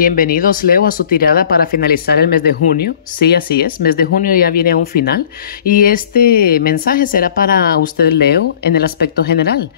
Bienvenidos, Leo, a su tirada para finalizar el mes de junio. Sí, así es, mes de junio ya viene a un final y este mensaje será para usted, Leo, en el aspecto general.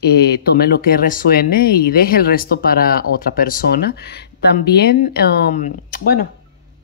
Eh, tome lo que resuene y deje el resto para otra persona. También, um, bueno,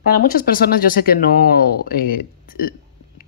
para muchas personas yo sé que no eh,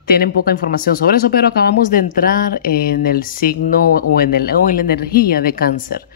tienen poca información sobre eso, pero acabamos de entrar en el signo o en, el, o en la energía de cáncer.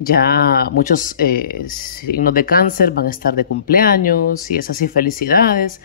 Ya muchos eh, signos de cáncer van a estar de cumpleaños y es así, felicidades.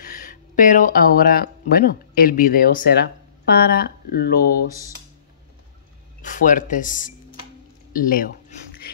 Pero ahora, bueno, el video será para los fuertes Leo.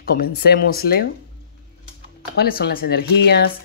Comencemos, Leo. ¿Cuáles son las energías?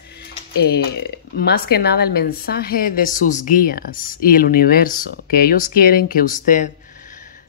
Eh, más que nada el mensaje de sus guías y el universo que ellos quieren que usted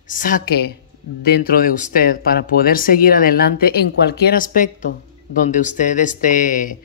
saque dentro de usted para poder seguir adelante en cualquier aspecto donde usted esté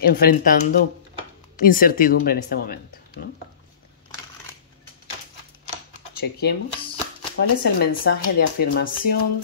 enfrentando incertidumbre en este momento. Chequemos cuál es el mensaje de afirmación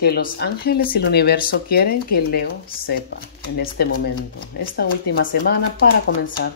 que los ángeles y el universo quieren que Leo sepa en este momento, esta última semana para comenzar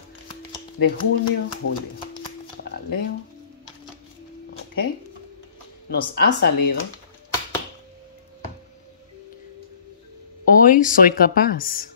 de junio, julio. Para Leo. Ok. Nos ha salido. Hoy soy capaz.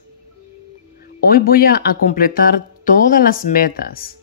Hoy voy a, a completar todas las metas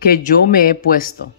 que yo me he puesto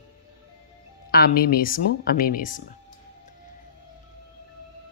a mí mismo, a mí misma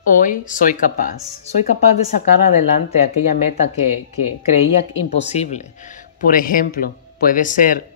hoy soy capaz. Soy capaz de sacar adelante aquella meta que, creía imposible. Por ejemplo, puede ser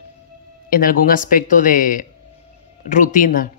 en algún aspecto de rutina.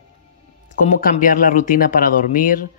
Cómo cambiar la rutina para dormir,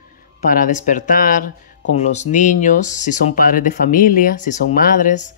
para despertar, con los niños, si son padres de familia, si son madres.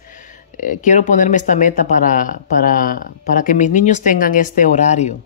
Eh, quiero ponerme esta meta para, para, para que mis niños tengan este horario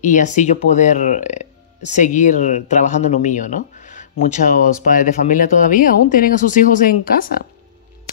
y así yo poder eh, seguir trabajando en lo mío, ¿no? Muchos padres de familia todavía aún tienen a sus hijos en casa,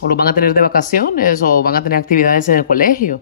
o los van a tener de vacaciones, o van a tener actividades en el colegio.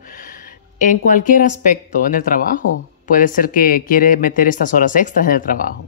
En cualquier aspecto, en el trabajo, puede ser que quiere meter estas horas extras en el trabajo.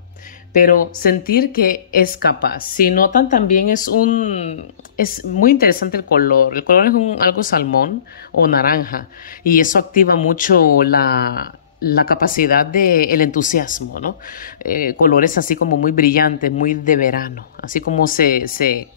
Pero sentir que es capaz. Si notan, también es un. Es muy interesante el color. El color es un, algo salmón o naranja. Y eso activa mucho la, la capacidad del el entusiasmo, ¿no? Eh, colores así como muy brillantes, muy de verano, así como se, se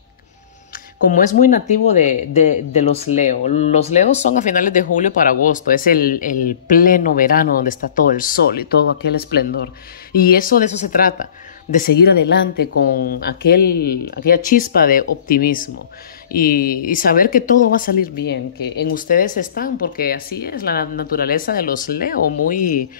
como es muy nativo de, de, los Leo. Los Leos son a finales de julio para agosto, es el, el, pleno verano donde está todo el sol y todo aquel esplendor. Y eso de eso se trata, de seguir adelante con aquel, aquella chispa de optimismo y, saber que todo va a salir bien, que en ustedes están, porque así es la naturaleza de los Leo, muy,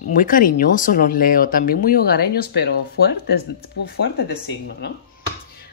muy cariñosos los Leo, también muy hogareños, pero fuertes, fuertes de signo, ¿no?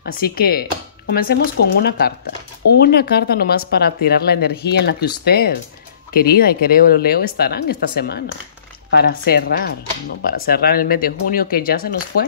Así que comencemos con una carta, una carta nomás para tirar la energía en la que usted, querida y querido Leo, estarán esta semana para cerrar, ¿no? Para cerrar el mes de junio que ya se nos fue,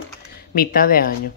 mitad de año.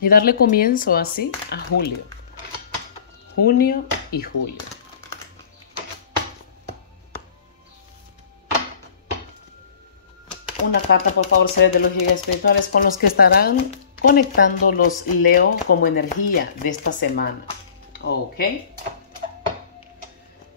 Y darle comienzo así a julio. Junio y julio. Una carta, por favor, seres de los guías espirituales con los que estarán conectando los Leo como energía de esta semana. Ok.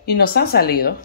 Y nos ha salido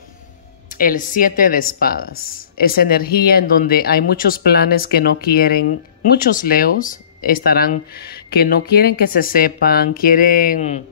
el 7 de espadas. Esa energía en donde hay muchos planes que no quieren, muchos leos estarán que no quieren que se sepan, quieren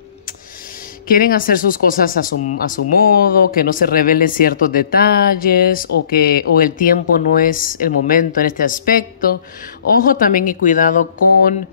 quieren hacer sus cosas a su, a su modo, que no se revelen ciertos detalles o que o el tiempo no es el momento en este aspecto. Ojo también y cuidado con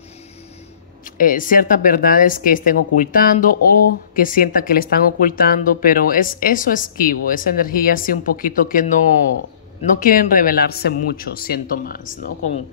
eh, ciertas verdades que estén ocultando o que sienta que le están ocultando, pero es eso esquivo, esa energía así un poquito que no, no quieren revelarse mucho, siento más, ¿no? Con,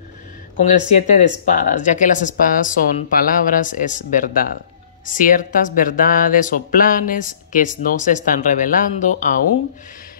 con el siete de espadas, ya que las espadas son palabras, es verdad. Ciertas verdades o planes que no se están revelando aún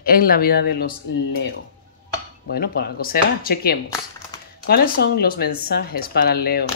en la vida de los Leo. Bueno, por algo será. Chequemos. ¿Cuáles son los mensajes para Leo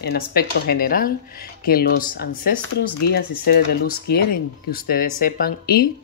en aspecto general que los ancestros, guías y seres de luz quieren que ustedes sepan y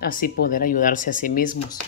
así poder ayudarse a sí mismos.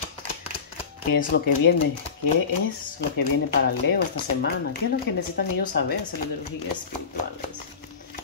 ¿Qué es lo que viene? ¿Qué es lo que viene para Leo esta semana? ¿Qué es lo que necesitan ellos saber, seres de luz y guías espirituales?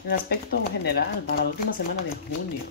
El aspecto general para la última semana de junio.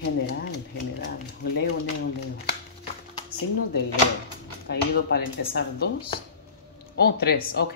General, general. Leo, Leo, Leo. Signos de Leo. Caído para empezar dos. o oh, tres, ok.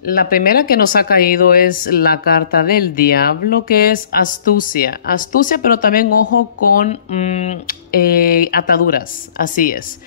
La primera que nos ha caído es la carta del diablo, que es astucia. Astucia, pero también ojo con mm, eh, ataduras. Así es.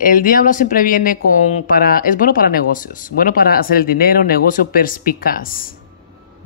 El diablo siempre viene con para. Es bueno para negocios, bueno para hacer el dinero, negocio perspicaz.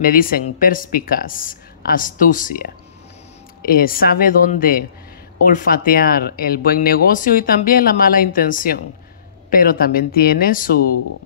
Me dicen perspicaz, astucia. Eh, sabe dónde olfatear el buen negocio y también la mala intención. Pero también tiene su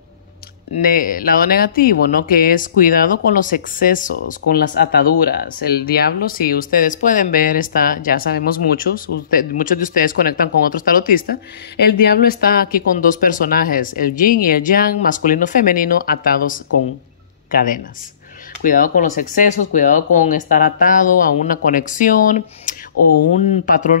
lado negativo, ¿no? Que es cuidado con los excesos, con las ataduras. El diablo, si ustedes pueden ver, está, ya sabemos muchos, muchos de ustedes conectan con otros tarotistas. El diablo está aquí con dos personajes, el yin y el yang, masculino femenino, atados con cadenas. Cuidado con los excesos, cuidado con estar atado a una conexión o un patrón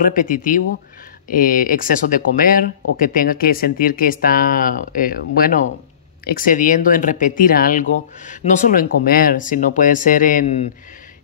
repetitivo. Eh, exceso de comer o que tenga que sentir que está, eh, bueno, excediendo en repetir algo, no solo en comer, sino puede ser en,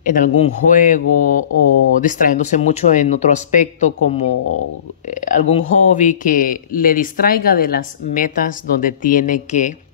en algún juego o distrayéndose mucho en otro aspecto como eh, algún hobby que le distraiga de las metas donde tiene que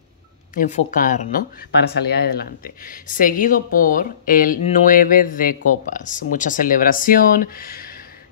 enfocar, ¿no? Para salir adelante. Seguido por el 9 de copas, mucha celebración,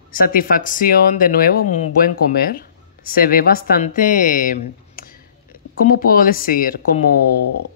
satisfacción, de nuevo, un buen comer. Se ve bastante ¿cómo puedo decir? Como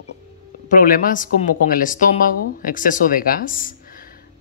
problemas como con el estómago, exceso de gas,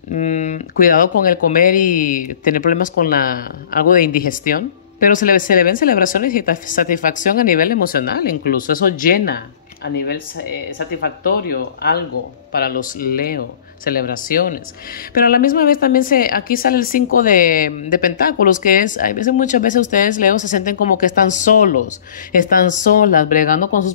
mm, cuidado con el comer y tener problemas con la, algo de indigestión, pero se le, se le ven celebraciones y satisfacción a nivel emocional, incluso eso llena a nivel eh, satisfactorio algo para los Leo celebraciones. Pero a la misma vez también se, aquí sale el 5 de, de, pentáculos, que es, hay veces, muchas veces ustedes, Leo, se sienten como que están solos, están solas, bregando con sus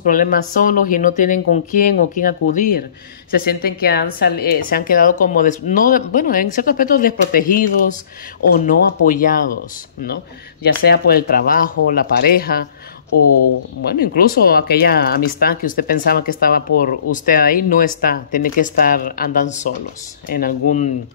problemas solos y no tienen con quién o quién acudir. Se sienten que han eh, se han quedado como, no, bueno, en ciertos aspectos desprotegidos o no apoyados, ¿no? Ya sea por el trabajo, la pareja o bueno, incluso aquella amistad que usted pensaba que estaba por usted ahí no está, tiene que estar, andan solos en algún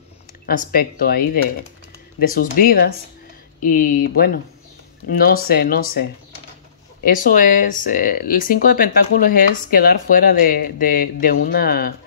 aspecto ahí de, sus vidas y bueno, no sé, no sé. Eso es, eh, el cinco de pentáculos es quedar fuera de, de, de, una,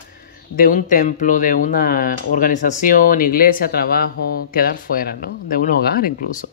de un templo, de una organización, iglesia, trabajo, quedar fuera, ¿no? De un hogar incluso.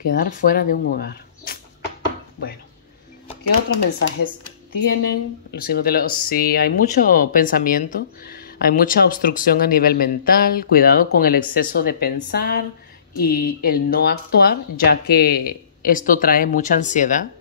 Quedar fuera de un hogar. Bueno, ¿qué otros mensajes tienen los signos de Sí, hay mucho pensamiento, hay mucha obstrucción a nivel mental, cuidado con el exceso de pensar y el no actuar, ya que esto trae mucha ansiedad.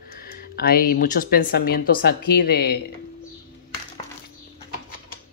Hay muchos pensamientos aquí de...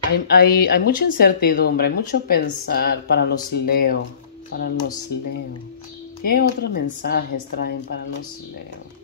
Hay, hay, hay mucha incertidumbre, hay mucho pensar para los Leo, para los Leo. ¿Qué otros mensajes traen para los Leo?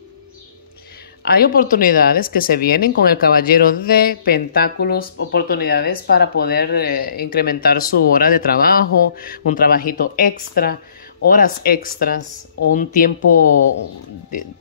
Hay oportunidades que se vienen con el caballero de pentáculos, oportunidades para poder eh, incrementar su hora de trabajo, un trabajito extra, horas extras o un tiempo,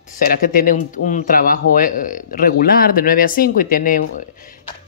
será que tiene un, trabajo eh, regular de 9 a 5 y tiene eh,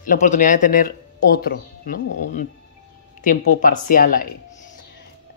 la oportunidad de tener otro, ¿no? Un tiempo parcial ahí.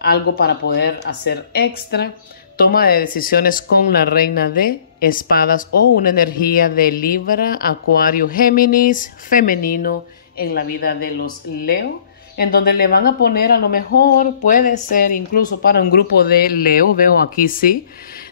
Algo para poder hacer extra toma de decisiones con la reina de espadas o una energía de Libra, Acuario, Géminis, femenino en la vida de los Leo, en donde le van a poner a lo mejor, puede ser incluso para un grupo de Leo, veo aquí sí,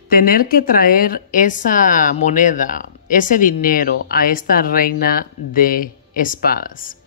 tener que traer esa moneda, ese dinero a esta reina de espadas.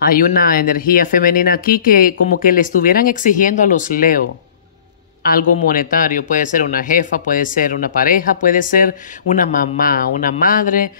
Hay una energía femenina aquí que como que le estuvieran exigiendo a los Leo algo monetario. Puede ser una jefa, puede ser una pareja, puede ser una mamá, una madre,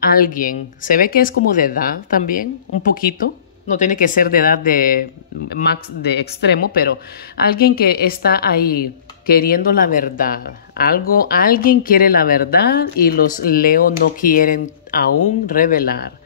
alguien. Se ve que es como de edad también, un poquito. No tiene que ser de edad de max de extremo, pero alguien que está ahí queriendo la verdad. Algo, alguien quiere la verdad y los Leo no quieren aún revelar.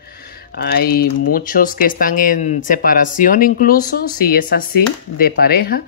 Hay muchos que están en separación incluso, si es así, de pareja,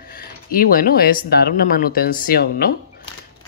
y bueno, es dar una manutención, ¿no?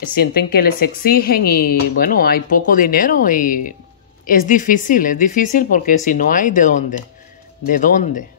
Sienten que les exigen y bueno, hay poco dinero y es difícil, es difícil porque si no hay, ¿de dónde? ¿De dónde?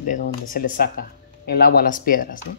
¿De dónde se le saca el agua a las piedras, no?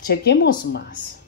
Chequemos más.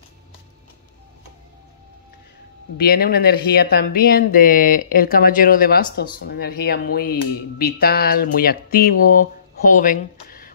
Viene una energía también de el caballero de bastos, una energía muy vital, muy activo, joven,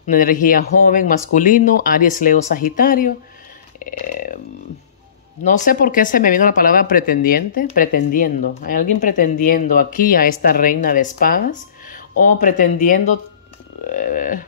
una energía joven, masculino, Aries, Leo, Sagitario. Eh, no sé por qué se me vino la palabra pretendiente, pretendiendo. Hay alguien pretendiendo aquí a esta reina de espadas o pretendiendo eh,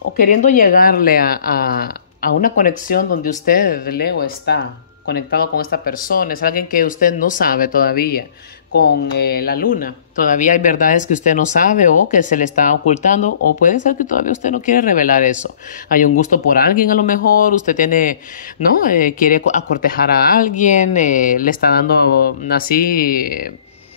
o queriendo llegarle a, a una conexión donde usted, Leo, está conectado con esta persona, es alguien que usted no sabe todavía con eh, la luna. Todavía hay verdades que usted no sabe o que se le está ocultando o puede ser que todavía usted no quiere revelar eso. Hay un gusto por alguien a lo mejor, usted tiene, ¿no? Eh, quiere acortejar a alguien, eh, le está dando así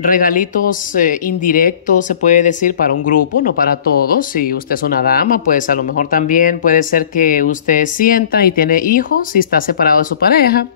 regalitos eh, indirectos, se puede decir, para un grupo, no para todos. Si usted es una dama, pues a lo mejor también puede ser que usted sienta y tiene hijos y está separado de su pareja,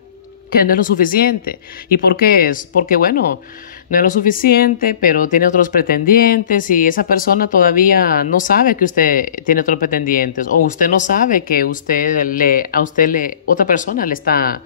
que no es lo suficiente. ¿Y por qué es? Porque, bueno, no es lo suficiente, pero tiene otros pretendientes y esa persona todavía no sabe que usted tiene otros pretendientes o usted no sabe que usted le, a usted le, otra persona le está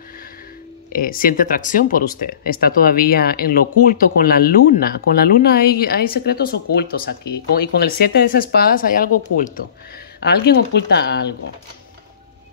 eh, siente atracción por usted. Está todavía en lo oculto con la luna. Con la luna hay, hay secretos ocultos aquí. y con el siete de esas espadas hay algo oculto. Alguien oculta algo.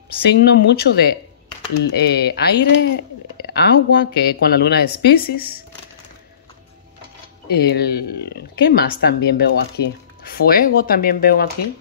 Signo mucho de eh, aire, agua, que con la luna de Pisces. El, ¿Qué más también veo aquí? Fuego también veo aquí.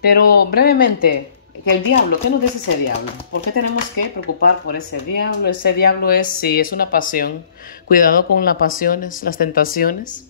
Pero brevemente, que el diablo, ¿qué nos dice ese diablo? ¿Por qué tenemos que preocupar por ese diablo? Ese diablo es, si es una pasión, cuidado con las pasiones, las tentaciones,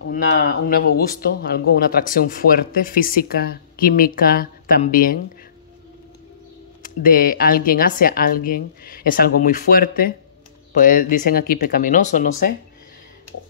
una, un nuevo gusto, algo, una atracción fuerte, física, química también, de alguien hacia alguien, es algo muy fuerte, pues dicen aquí pecaminoso, no sé,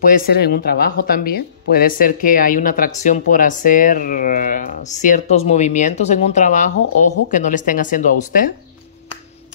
Puede ser en un trabajo también. Puede ser que hay una atracción por hacer eh, ciertos movimientos en un trabajo, ojo, que no le estén haciendo a usted.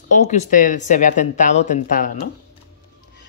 O que usted se vea tentado o tentada, ¿no?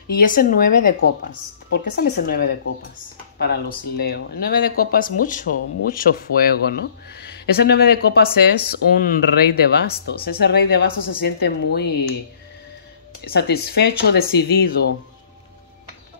Y ese 9 de copas. ¿Por qué sale ese 9 de copas para los Leo? El 9 de copas, mucho, mucho fuego, ¿no? Ese 9 de copas es un rey de bastos. Ese rey de bastos se siente muy satisfecho, decidido,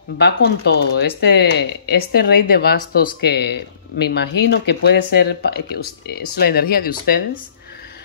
va con todo. Este, este rey de bastos que me imagino que puede ser, que es la energía de ustedes,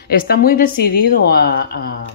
está muy decidido a,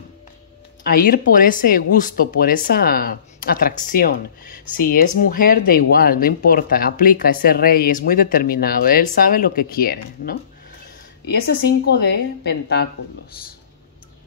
a, ir por ese gusto, por esa atracción. Si es mujer, de igual, no importa, aplica ese rey, es muy determinado, él sabe lo que quiere, ¿no? Y ese 5 de pentáculos.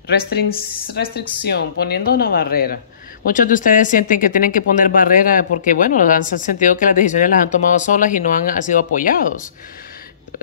restricción, poniendo una barrera. Muchos de ustedes sienten que tienen que poner barrera porque, bueno, han sentido que las decisiones las han tomado solas y no han, sido apoyados.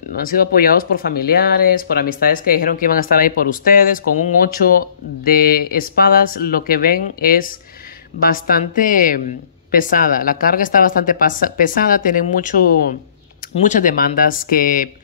No han sido apoyados por familiares, por amistades que dijeron que iban a estar ahí por ustedes. Con un 8 de espadas, lo que ven es bastante mm, pesada. La carga está bastante pesada, tienen mucho, muchas demandas que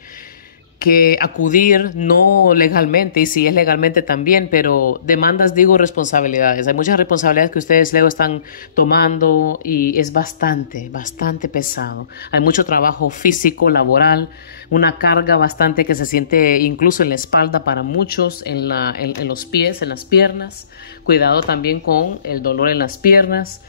que acudir no legalmente, y si es legalmente también, pero demandas, digo, responsabilidades. Hay muchas responsabilidades que ustedes, Leo, están tomando y es bastante, bastante pesado. Hay mucho trabajo físico, laboral, una carga bastante que se siente incluso en la espalda para muchos, en, la, en los pies, en las piernas. Cuidado también con el dolor en las piernas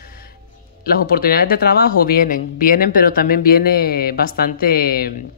las oportunidades de trabajo vienen, vienen, pero también viene bastante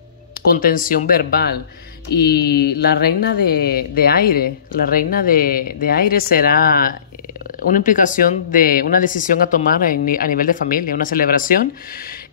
contención verbal. Y la reina de, aire, la reina de, aire será eh, una implicación de una decisión a tomar a nivel de familia, una celebración.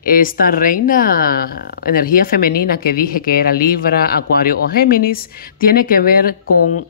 Esta reina, energía femenina que dije que era Libra, Acuario o Géminis, tiene que ver con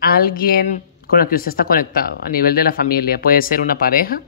alguien con la que usted está conectado a nivel de la familia. Puede ser una pareja,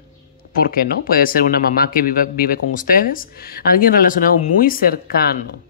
¿por qué no? Puede ser una mamá que vive, vive con ustedes, alguien relacionado muy cercano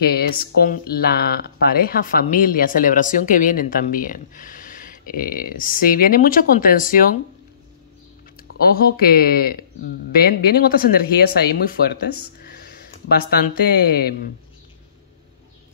que es con la pareja, familia, celebración que vienen también. Eh, si viene mucha contención, ojo que ven, vienen otras energías ahí muy fuertes, bastante mm,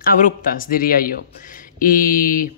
abruptas, diría yo. Y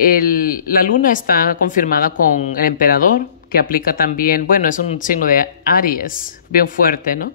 la luna está confirmada con el emperador, que aplica también, bueno, es un signo de Aries, bien fuerte, ¿no?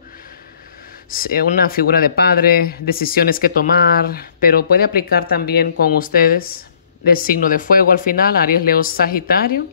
Una figura de padre, decisiones que tomar, pero puede aplicar también con ustedes el signo de fuego al final, Aries, Leo, Sagitario.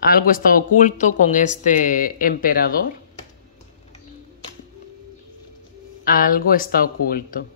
Algo está oculto con este emperador. Algo está oculto.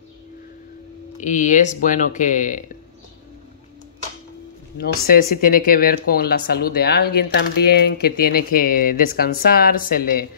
Y es bueno que no sé si tiene que ver con la salud de alguien también, que tiene que descansar, se le,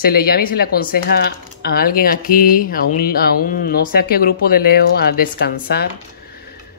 se le llama y se le aconseja a alguien aquí, a un, a un no sé a qué grupo de Leo, a descansar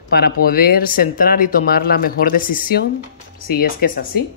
para poder centrar y tomar la mejor decisión, si es que es así.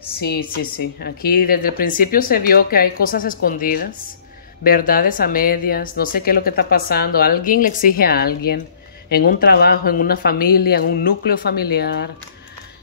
Sí, sí, sí. Aquí desde el principio se vio que hay cosas escondidas, verdades a medias, no sé qué es lo que está pasando. Alguien le exige a alguien en un trabajo, en una familia, en un núcleo familiar.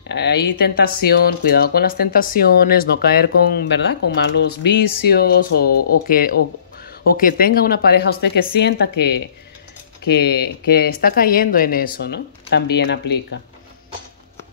Hay tentación, cuidado con las tentaciones, no caer con, ¿verdad? Con malos vicios o, que, o, que tenga una pareja usted que sienta que, que, que está cayendo en eso, ¿no? También aplica.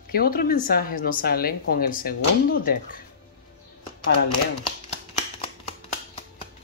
¿Qué otros mensajes nos salen con el segundo deck para Leo?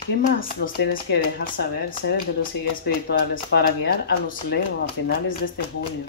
¿Qué más nos tienes que dejar saber, seres de los guías espirituales, para guiar a los Leo a finales de este junio?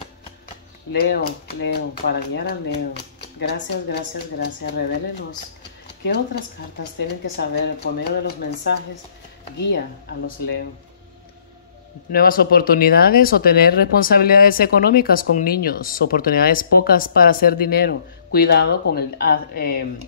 Leo, Leo, para guiar a Leo. Gracias, gracias, gracias. Revélenos qué otras cartas tienen que saber por medio de los mensajes guía a los Leo. Nuevas oportunidades o tener responsabilidades económicas con niños, oportunidades pocas para hacer dinero. Cuidado con el... Em,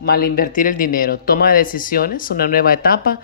mal invertir el dinero. Toma de decisiones, una nueva etapa,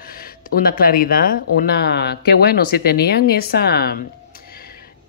una claridad, una... Qué bueno, si tenían esa...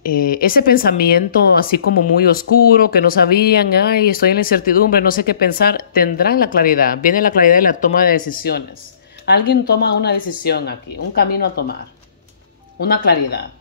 Eh, ese pensamiento así como muy oscuro, que no sabían, ay, estoy en la incertidumbre, no sé qué pensar, tendrán la claridad. Viene la claridad de la toma de decisiones. Alguien toma una decisión aquí, un camino a tomar, una claridad.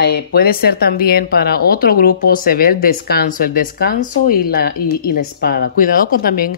Eh, puede ser también para otro grupo, se ve el descanso, el descanso y la, y, la espada. Cuidado con también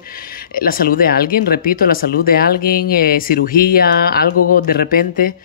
eh, la salud de alguien, repito, la salud de alguien, cirugía, algo de repente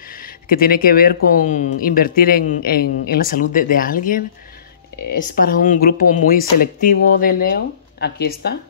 que tiene que ver con invertir en, en, la salud de, de, alguien. Es para un grupo muy selectivo de Leo. Aquí está.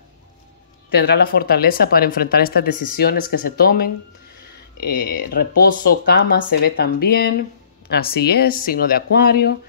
Tendrá la fortaleza para enfrentar estas decisiones que se tomen. reposo, cama, se ve también Así es, signo de acuario.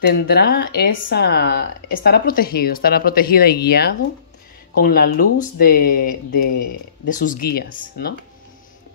Tendrá esa, estará protegido, estará protegida y guiado con la luz de, de, sus guías, ¿no?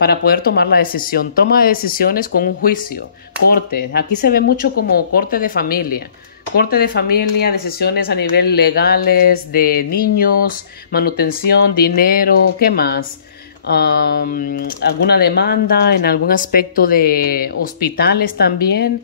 Para poder tomar la decisión. Toma decisiones con un juicio, corte. Aquí se ve mucho como corte de familia. Corte de familia, decisiones a nivel legales, de niños, manutención, dinero, ¿qué más? alguna demanda en algún aspecto de hospitales también,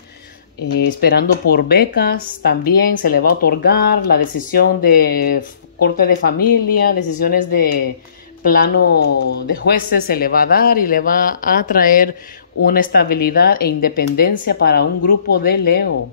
eh, esperando por becas también se le va a otorgar la decisión de corte de familia, decisiones de plano de jueces se le va a dar y le va a traer una estabilidad e independencia para un grupo de Leo.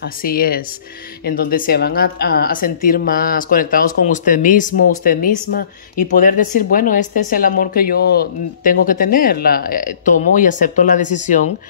Así es, en donde se van a, sentir más conectados con usted mismo, usted misma, y poder decir, bueno, este es el amor que yo tengo que tener, la, eh, tomo y acepto la decisión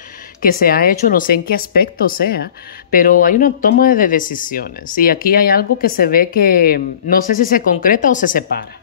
que se ha hecho, no sé en qué aspecto sea, pero hay una toma de decisiones y aquí hay algo que se ve que no sé si se concreta o se separa.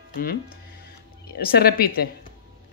Se repite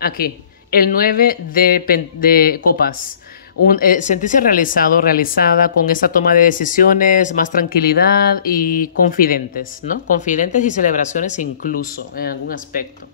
aquí, el 9 de, de copas un, eh, sentirse realizado, realizada con esa toma de decisiones, más tranquilidad y confidentes, ¿no? Confidentes y celebraciones incluso en algún aspecto.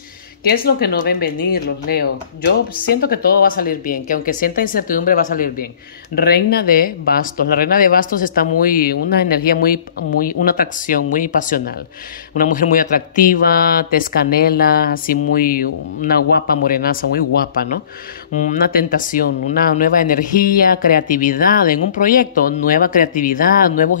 ¿Qué es lo que no ven venir, los leo? Yo siento que todo va a salir bien, que aunque sienta incertidumbre va a salir bien. Reina de bastos. La reina de bastos está muy, una energía muy, muy, una atracción muy pasional. Una mujer muy atractiva, tescanela, así muy, una guapa morenaza, muy guapa, ¿no? Una tentación, una nueva energía, creatividad en un proyecto, nueva creatividad, nuevos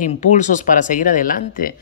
impulsos para seguir adelante.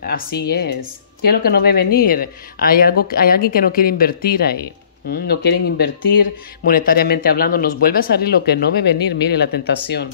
Así es. ¿Qué es lo que no ve venir? Hay, algo, hay alguien que no quiere invertir ahí. No quieren invertir monetariamente hablando. Nos vuelve a salir lo que no ve venir. Mire la tentación.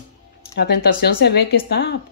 La tentación se ve que está,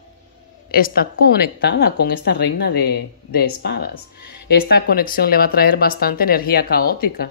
está conectada con esta reina de, de espadas. Esta conexión le va a traer bastante energía caótica.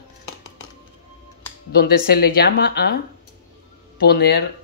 Donde se le llama a poner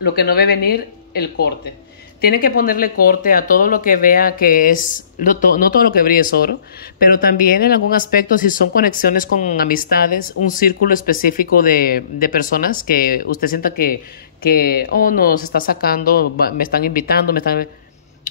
lo que no ve venir el corte tiene que ponerle corte a todo lo que vea que es, no, todo lo que brille es oro, pero también en algún aspecto, si son conexiones con amistades, un círculo específico de, de personas que usted sienta que, que, oh, no, se está sacando, me están invitando, me están...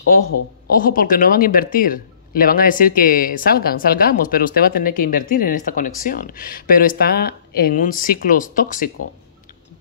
Ojo, ojo, porque no van a invertir le van a decir que salgan, salgamos, pero usted va a tener que invertir en esta conexión. Pero está en un ciclo tóxico.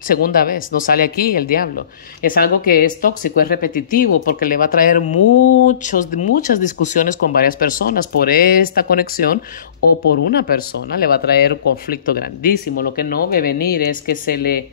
Segunda vez, no sale aquí el diablo. Es algo que es tóxico, es repetitivo, porque le va a traer muchos, muchas discusiones con varias personas por esta conexión o por una persona. Le va a traer conflicto grandísimo. Lo que no ve venir es que se le,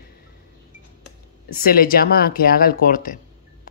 se le llama a que haga el corte.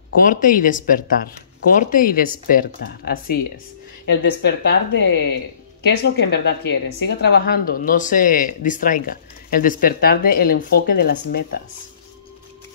Corte y despertar. Corte y despertar. Así es el despertar de qué es lo que en verdad quiere. Siga trabajando, no se distraiga. El despertar del enfoque de las metas.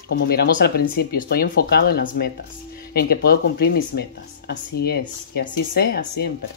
Como miramos al principio, estoy enfocado en las metas, en que puedo cumplir mis metas. Así es, que así sea siempre.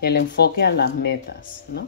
El enfoque a las metas, ¿no?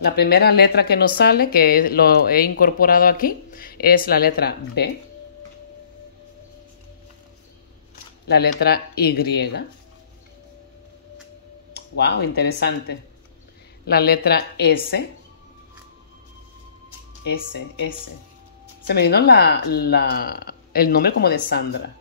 La primera letra que nos sale, que lo he incorporado aquí, es la letra B. La letra Y Wow, interesante. La letra S. S, S. Se me vino la, el nombre como de Sandra.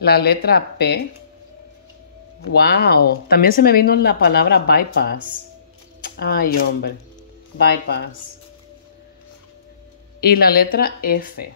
La letra P. Wow. También se me vino la palabra bypass. Ay, hombre. Bypass. Y la letra F.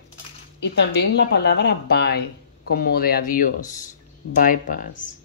Y también la palabra bye, como de adiós. Bypass.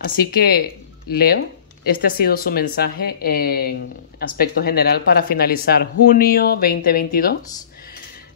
Así que, Leo, este ha sido su mensaje en aspecto general para finalizar junio 2022.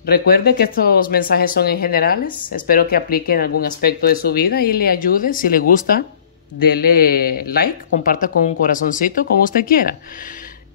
Recuerde que estos mensajes son en generales. Espero que aplique en algún aspecto de su vida y le ayude. Si le gusta, dele like, comparta con un corazoncito, como usted quiera.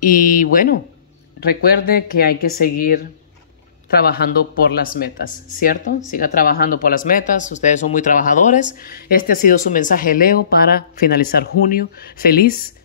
Y bueno, recuerde que hay que seguir trabajando por las metas, ¿cierto? Siga trabajando por las metas, ustedes son muy trabajadores. Este ha sido su mensaje, Leo, para finalizar junio. Feliz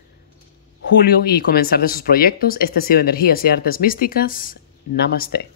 julio y comenzar de sus proyectos. Este ha sido Energías y Artes Místicas. Namaste.